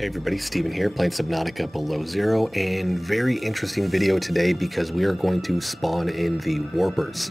Hey everybody, Steven here, playing Subnautica Below Zero, and very interesting video today because we are going to spawn in the Warpers.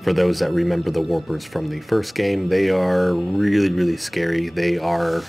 For those that remember the Warpers from the first game, they are really, really scary. They are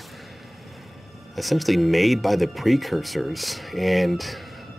essentially made by the precursors, and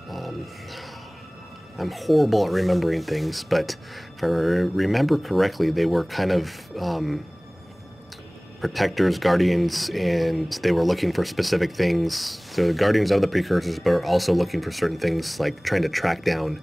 um, I'm horrible at remembering things, but if I remember correctly, they were kind of um, protectors, guardians, and they were looking for specific things. So the guardians of the precursors, but are also looking for certain things, like trying to track down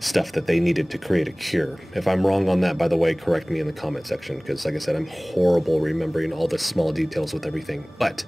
stuff that they needed to create a cure. If I'm wrong on that, by the way, correct me in the comment section, because like I said, I'm horrible remembering all the small details with everything. But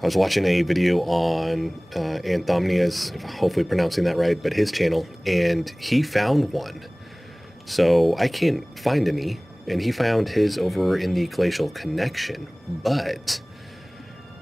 I was watching a video on uh, Anthomnia's, hopefully pronouncing that right, but his channel, and he found one. So I can't find any and he found his over in the glacial connection. But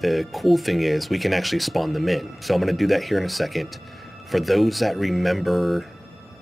the cool thing is we can actually spawn them in. So I'm going to do that here in a second. For those that remember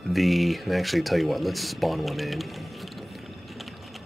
the, and actually tell you what, let's spawn one in.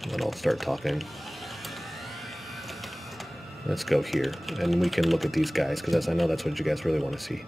Then I'll start talking. Let's go here, and we can look at these guys, because I know that's what you guys really want to see.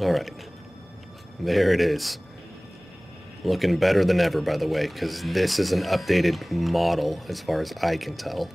Alright. There it is. Looking better than ever, by the way, because this is an updated model as far as I can tell.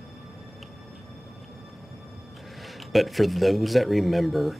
But for those that remember,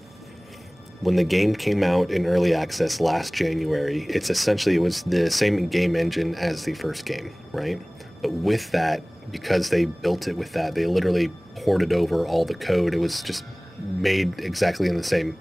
when the game came out in early access last January, it's essentially, it was the same game engine as the first game, right? But with that, because they built it with that, they literally ported over all the code. It was just made exactly in the same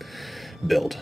build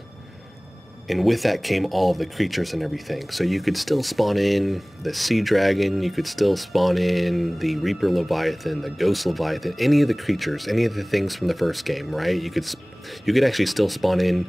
and with that came all of the creatures and everything. So you could still spawn in the Sea Dragon, you could still spawn in the Reaper Leviathan, the Ghost Leviathan, any of the creatures, any of the things from the first game, right? You could you could actually still spawn in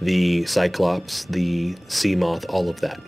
the Cyclops, the sea moth, all of that.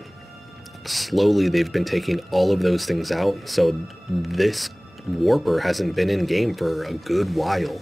Slowly they've been taking all of those things out, so this Warper hasn't been in game for a good while.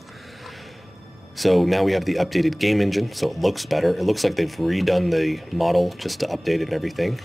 So now we have the updated game engine, so it looks better. It looks like they've redone the model just to update it and everything.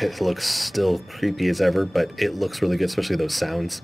It looks still creepy as ever, but it looks really good, especially those sounds.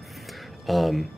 Um,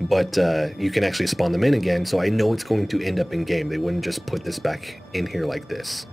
but uh, you can actually spawn them in again, so I know it's going to end up in game. They wouldn't just put this back in here like this.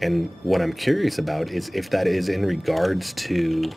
And what I'm curious about is if that is in regards to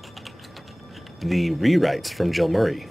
the rewrites from Jill Murray.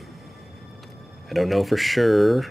I don't know for sure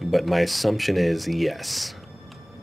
but my assumption is yes.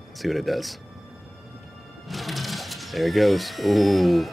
Let's see what it does. There it goes. Ooh.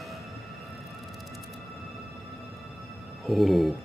Ooh.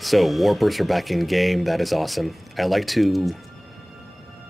So warpers are back in game. That is awesome. I like to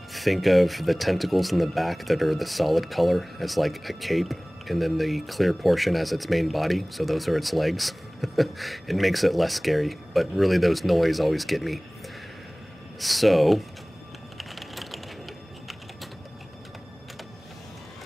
think of the tentacles in the back that are the solid color as like a cape and then the clear portion as its main body. So those are its legs. it makes it less scary, but really those noise always get me. So,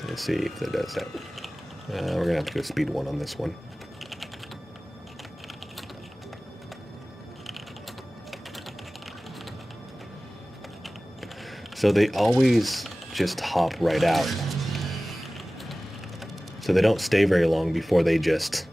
let's see if that does that. Uh, we're going to have to go speed one on this one. So they always just hop right out. So they don't stay very long before they just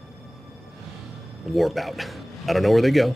warp out. I don't know where they go.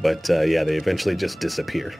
But uh, yeah, they eventually just disappear.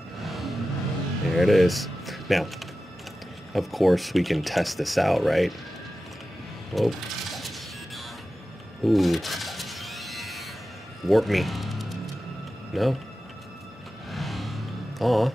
There it is. Now, of course, we can test this out, right? Oh. Ooh. Warp me. No? Aw.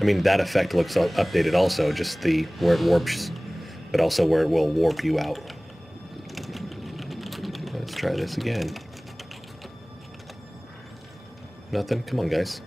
I mean, that effect looks updated also, just the where it warps, but also where it will warp you out try this again. Nothing? Come on, guys.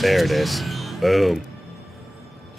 There it is. Boom.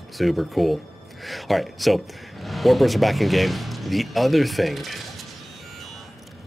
Super cool. All right, so Warpers are back in game. The other thing,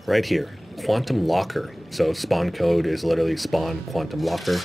right here, Quantum Locker. So spawn code is literally spawn Quantum Locker.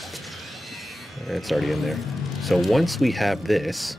It's already in there. So once we have this,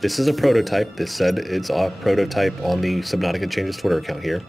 this is a prototype. This said it's a prototype on the Subnautica Changes Twitter account here.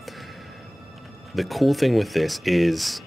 The cool thing with this is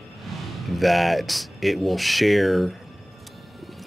that it will share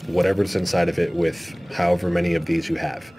whatever's inside of it with however many of these you have.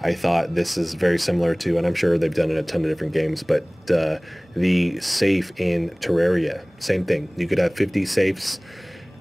I thought this is very similar to, and I'm sure they've done it in a ton of different games, but uh, the safe in Terraria, same thing. You could have 50 safes.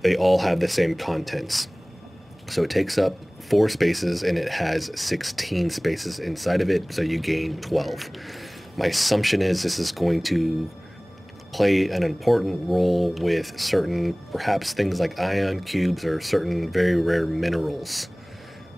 They all have the same contents. So it takes up four spaces and it has 16 spaces inside of it, so you gain 12. My assumption is this is going to play an important role with certain, perhaps things like ion cubes or certain very rare minerals.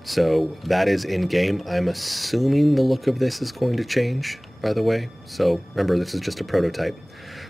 So that is in game. I'm assuming the look of this is going to change, by the way. So remember, this is just a prototype.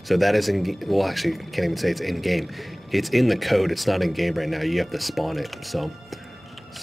So that is in, well actually, can't even say it's in game. It's in the code, it's not in game right now. You have to spawn it. So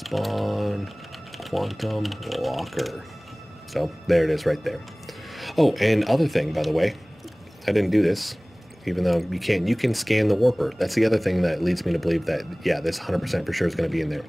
spawn quantum locker. So there it is right there. Oh, and other thing, by the way, I didn't do this, even though you can. You can scan the warper. That's the other thing that leads me to believe that, yeah, this 100% for sure is going to be in there.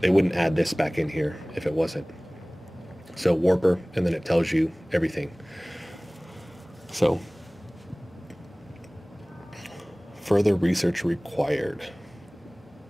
They wouldn't add this back in here if it wasn't. So warper, and then it tells you everything. So further research required.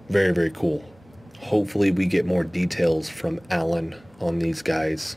Very, very cool. Hopefully we get more details from Alan on these guys.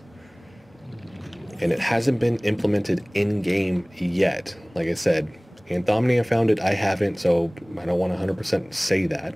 And it hasn't been implemented in-game yet. Like I said, Anthomnia found it, I haven't, so I don't want to 100% say that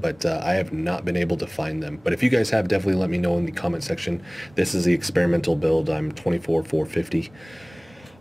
but uh, I have not been able to find them. But if you guys have, definitely let me know in the comment section. This is the experimental build. I'm 24 450.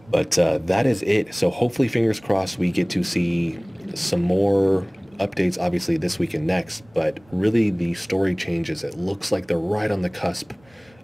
But uh, that is it. So hopefully, fingers crossed, we get to see some more updates, obviously, this week and next. But really, the story changes. It looks like they're right on the cusp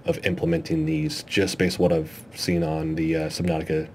of implementing these, just based what I've seen on the uh, Subnautica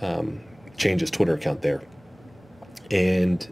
um, changes Twitter account there. And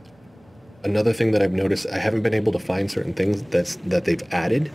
another thing that I've noticed, I haven't been able to find certain things that's that they've added.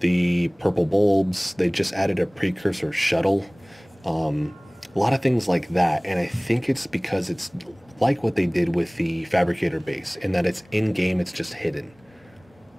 The purple bulbs, they just added a precursor shuttle. Um, a lot of things like that. And I think it's because it's like what they did with the fabricator base in that it's in-game, it's just hidden.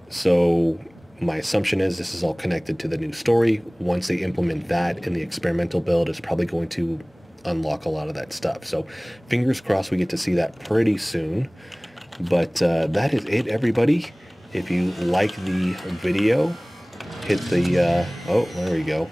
So my assumption is this is all connected to the new story. Once they implement that in the experimental build, it's probably going to unlock a lot of that stuff. So fingers crossed we get to see that pretty soon. But uh, that is it, everybody. If you like the video, hit the, uh, oh, there we go,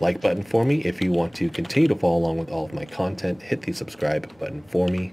like button for me. If you want to continue to follow along with all of my content, hit the subscribe button for me.